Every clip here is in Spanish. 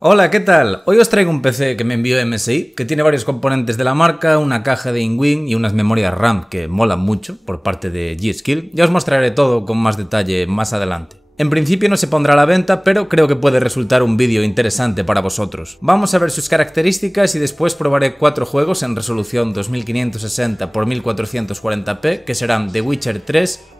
Hola, ¿qué tal? Hoy os traigo un PC que me envió MSI, que tiene varios componentes de la marca, una caja de InWin y unas memorias RAM que molan mucho por parte de G-Skill. Ya os mostraré todo con más detalle más adelante. En principio no se pondrá a la venta, pero creo que puede resultar un vídeo interesante para vosotros. Vamos a ver sus características y después probaré cuatro juegos en resolución 2560 x 1440p, que serán The Witcher 3,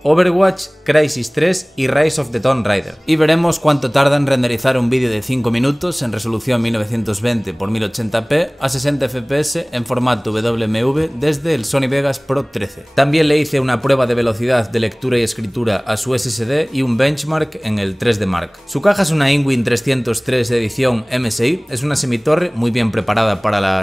Overwatch, Crisis 3 y Rise of the Tomb Raider. Y veremos cuánto tarda en renderizar un vídeo de 5 minutos en resolución 1920 x 1080p a 60 fps en formato WMV desde el Sony Vegas Pro 13. También le hice una prueba de velocidad de lectura y escritura a su SSD y un benchmark en el 3D Mark. Su caja es una Inwin 303 edición MSI, es una semitorre muy bien preparada para la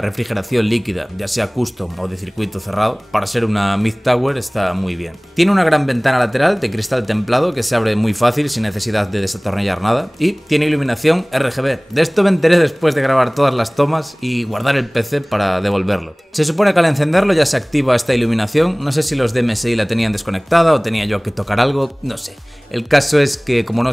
refrigeración líquida, ya sea custom o de circuito cerrado. Para ser una Mid Tower está muy bien. Tiene una gran ventana lateral de cristal templado que se abre muy fácil sin necesidad de desatornillar nada y tiene iluminación RGB. De esto me enteré después de grabar todas las tomas y guardar el PC para devolverlo. Se supone que al encenderlo ya se activa esta iluminación, no sé si los de MSI la tenían desconectada o tenía yo que tocar algo, no sé. El caso es que como no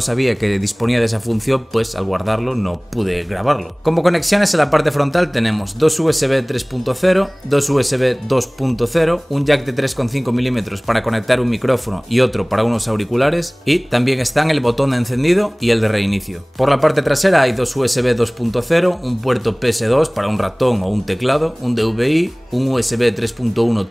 sabía que disponía de esa función, pues al guardarlo no pude grabarlo. Como conexiones en la parte frontal tenemos dos USB 3.0, dos USB 2.0, un jack de 3,5 mm para conectar un micrófono y otro para unos auriculares y también están el botón de encendido y el de reinicio. Por la parte trasera hay dos USB 2.0, un puerto PS2 para un ratón o un teclado, un DVI, un USB 3.1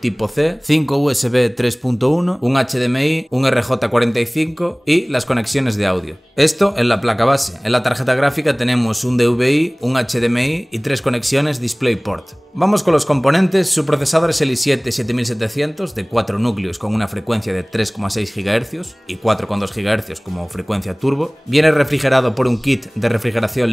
tipo C, 5 USB 3.1, un HDMI, un RJ45 y las conexiones de audio. Esto en la placa base. En la tarjeta gráfica tenemos un DVI, un HDMI y tres conexiones DisplayPort. Vamos con los componentes. Su procesador es el i7 7700 de 4 núcleos con una frecuencia de 3,6 GHz y 4,2 GHz como frecuencia turbo. Viene refrigerado por un kit de refrigeración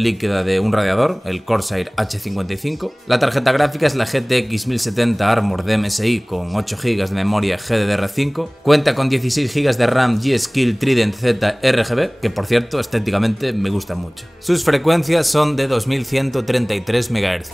líquida de un radiador, el Corsair H55. La tarjeta gráfica es la GTX 1070 Armor de MSI con 8 GB de memoria GDDR5. Cuenta con 16 GB de RAM G-Skill Trident Z RGB, que por cierto estéticamente me gusta mucho. Sus frecuencias son de 2133 MHz.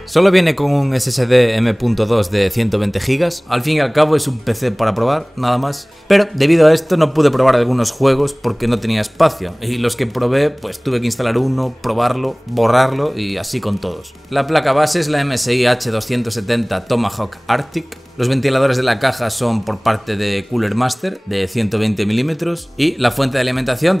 Solo viene con un SSD M.2 de 120 GB, al fin y al cabo es un PC para probar, nada más. Pero debido a esto no pude probar algunos juegos porque no tenía espacio, y los que probé pues tuve que instalar uno, probarlo, borrarlo y así con todos. La placa base es la MSI H270 Tomahawk Arctic, los ventiladores de la caja son por parte de Cooler Master de 120 milímetros y la fuente de alimentación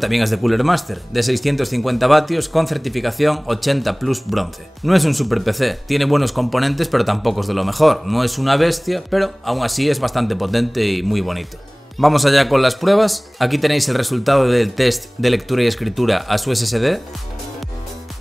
también es de Cooler Master de 650 vatios con certificación 80 Plus bronce. No es un super PC, tiene buenos componentes pero tampoco es de lo mejor, no es una bestia pero aún así es bastante potente y muy bonito. Vamos allá con las pruebas, aquí tenéis el resultado del test de lectura y escritura a su SSD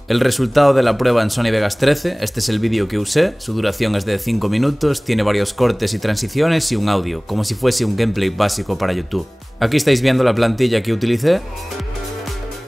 el resultado de la prueba en Sony Vegas 13, este es el vídeo que usé, su duración es de 5 minutos, tiene varios cortes y transiciones y un audio, como si fuese un gameplay básico para YouTube. Aquí estáis viendo la plantilla que utilicé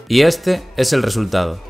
y este es el resultado.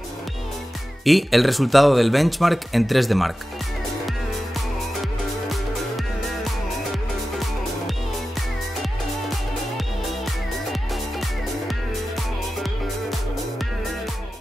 Y el resultado del benchmark en 3D Mark.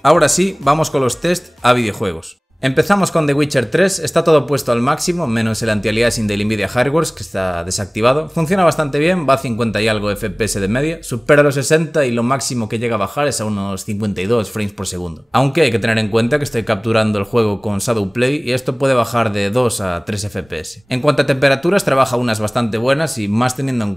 Ahora sí, vamos con los test a videojuegos. Empezamos con The Witcher 3, está todo puesto al máximo, menos el anti-aliasing del Nvidia Hardware, que está desactivado. Funciona bastante bien, va a 50 y algo FPS de media, supera los 60 y lo máximo que llega a bajar es a unos 52 frames por segundo. Aunque hay que tener en cuenta que estoy capturando el juego con Shadowplay y esto puede bajar de 2 a 3 FPS. En cuanto a temperaturas, trabaja unas bastante buenas y más teniendo en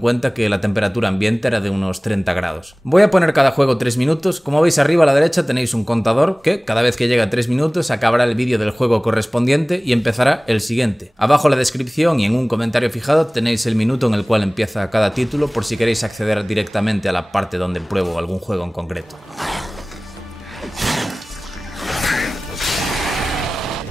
cuenta que la temperatura ambiente era de unos 30 grados. Voy a poner cada juego 3 minutos, como veis arriba a la derecha tenéis un contador que cada vez que llega a 3 minutos acabará el vídeo del juego correspondiente y empezará el siguiente. Abajo la descripción y en un comentario fijado tenéis el minuto en el cual empieza cada título por si queréis acceder directamente a la parte donde pruebo algún juego en concreto.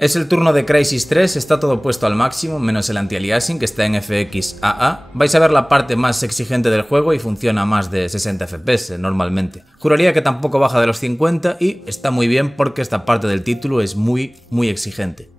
Es el turno de Crisis 3, está todo puesto al máximo, menos el anti-aliasing que está en FX AA. Vais a ver la parte más exigente del juego y funciona a más de 60 FPS normalmente. Juraría que tampoco baja de los 50 y está muy bien porque esta parte del título es muy, muy exigente.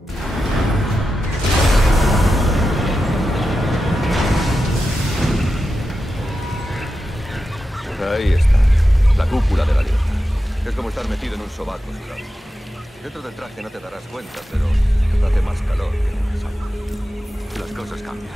Ahí está, la cúpula de la libertad. Es como estar metido en un sobaco sudado. Dentro del traje no te darás cuenta, pero hace más calor que en Las cosas cambian.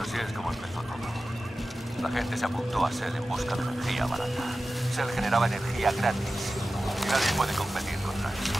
Así es como empezó todo. La gente se apuntó a Shell en busca de energía barata. Shell generaba energía gratis. Y nadie puede competir contra eso.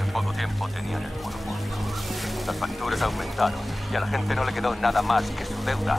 En poco tiempo tenían el monopolio. Las facturas aumentaron y a la gente no le quedó nada más que su deuda.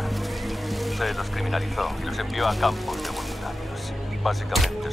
Se los criminalizó y los envió a campos de voluntarios. Básicamente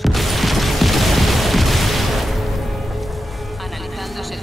eso.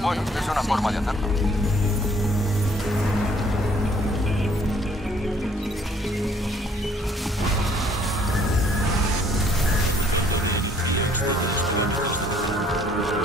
Bueno, es una forma de hacerlo.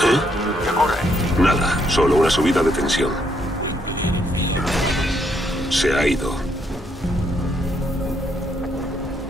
¿Eh? ¿Qué ocurre? Nada, solo una subida de tensión. Se ha ido.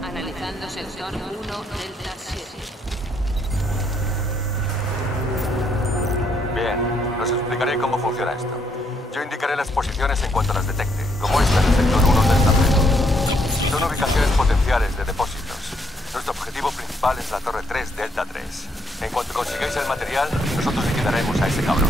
Analizando sector 1 Delta 7. Bien, os explicaré cómo funciona esto. Yo indicaré las posiciones en cuanto las detecte, como esta en el sector 1 del tablero. Son ubicaciones potenciales de depósitos. Nuestro objetivo principal es la torre 3 Delta 3. En cuanto consigáis el material, nosotros liquidaremos a ese cabrón.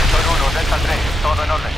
Sector 1 Delta 3, todo en orden.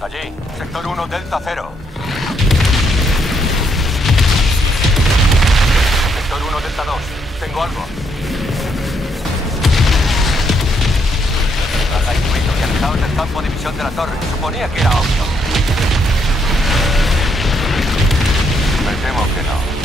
Allí, sector 1 Delta 0. Delta 2, tengo algo. Baja intuito y alejaos del campo de visión de la torre. Suponía que era obvio. Me que no.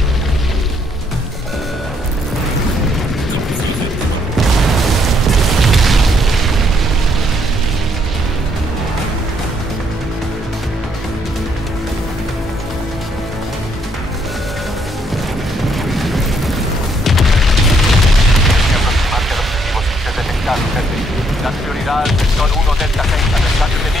La prioridad al sector 1 Delta 6, adversario de Miki.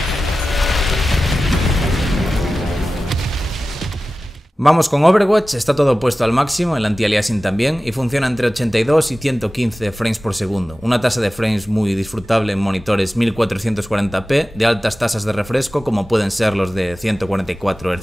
Vamos con Overwatch, está todo puesto al máximo, el anti-aliasing también, y funciona entre 82 y 115 frames por segundo, una tasa de frames muy disfrutable en monitores 1440p de altas tasas de refresco como pueden ser los de 144 Hz.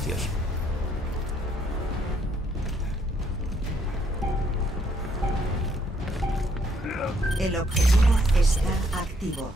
El objetivo está activo.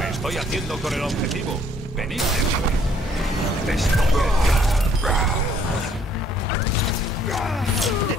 Me estoy haciendo con el objetivo. Venid. Salud. Ah!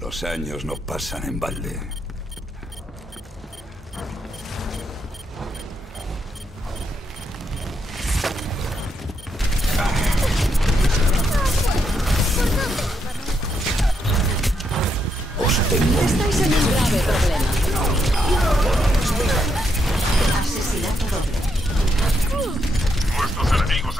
Los años no pasan en balde.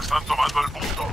Están tomando el punto.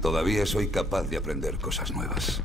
Todavía soy capaz de aprender cosas nuevas.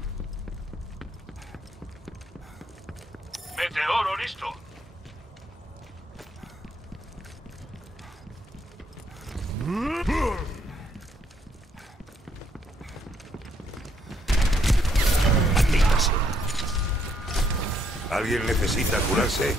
¿Alguien necesita curarse?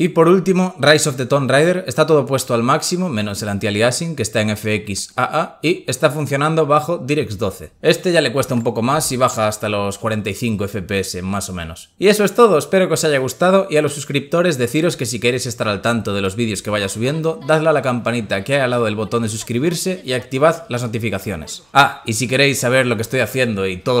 Y por último, Rise of the Tomb Raider está todo puesto al máximo, menos el anti-aliasing que está en FX AA y está funcionando bajo DirectX 12. Este ya le cuesta un poco más y baja hasta los 45 FPS más o menos. Y eso es todo, espero que os haya gustado y a los suscriptores deciros que si queréis estar al tanto de los vídeos que vaya subiendo, dadle a la campanita que hay al lado del botón de suscribirse y activad las notificaciones. Ah, y si queréis saber lo que estoy haciendo y todo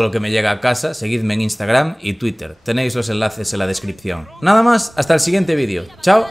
lo que me llega a casa, seguidme en Instagram y Twitter, tenéis los enlaces en la descripción. Más, hasta el siguiente vídeo. Chao.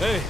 ¡Eh!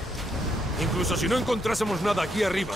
Incluso si no encontrásemos nada aquí arriba,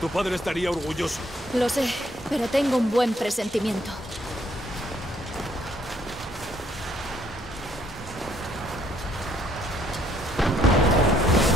tu padre estaría orgulloso. Lo sé, pero tengo un buen presentimiento.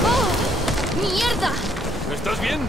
¡Oh! ¡Mierda! ¿Estás bien?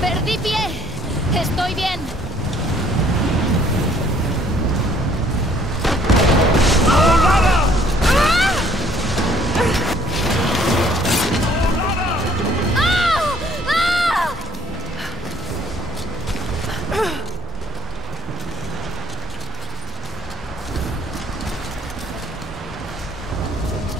¡Perdí pie! Estoy bien.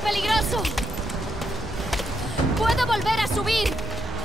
Peligroso! ¡Puedo volver a subir!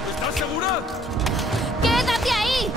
¿Estás segura? ¡Quédate ahí!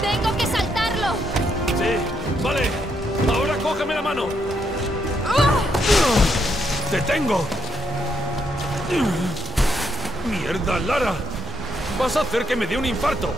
¡Tengo que saltarlo! Sí. Vale. Ahora cógeme la mano. ¡Te tengo! ¡Mierda, Lara! Vas a hacer que me dé un infarto.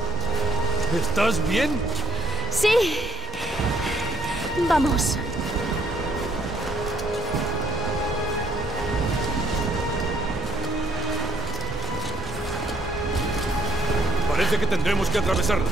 ¿Estás bien? Sí. Vamos. Parece que tendremos que atravesarla.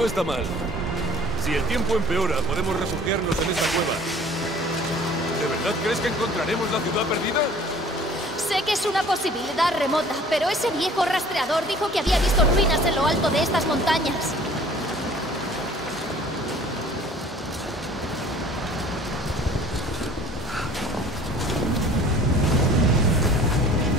No está mal. Si el tiempo empeora, podemos refugiarnos en esa cueva. ¿De verdad crees que encontraremos la ciudad perdida? Sé que es una posibilidad remota, pero ese viejo rastreador dijo que había visto ruinas en lo alto de estas montañas.